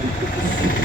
público possível.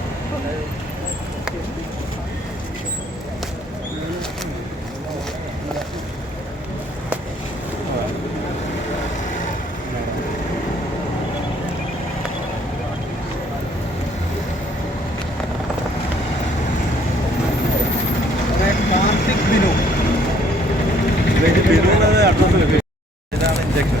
ഇതാണ് ഇഞ്ചക്ഷൻ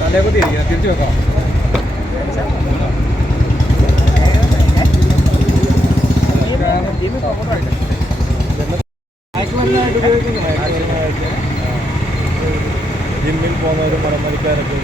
തലേ കുത്തി തിരിച്ചു വെക്കാം ജിമ്മിൽ പോകുന്നവരും മലമരിക്കാരൊക്കെ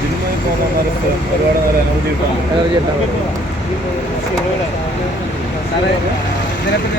ജിമ്മിൽ പോകുന്നവർക്ക് ഒരുപാട് നേരം എനർജി കിട്ടും എനർജി സാറേ ഇതിനെപ്പറ്റി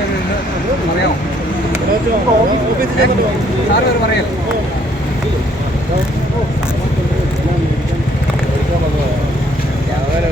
പറയാമോ സാറ് ഒരു പറയല്ലോ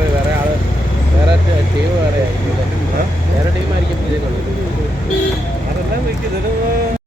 വേറെ ആൾ വേറെ ടീം വേറെ വേറെ ടീമായിരിക്കും അതെല്ലാം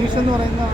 വെക്കുന്നത് എന്ന് പറയുന്ന